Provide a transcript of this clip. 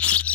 you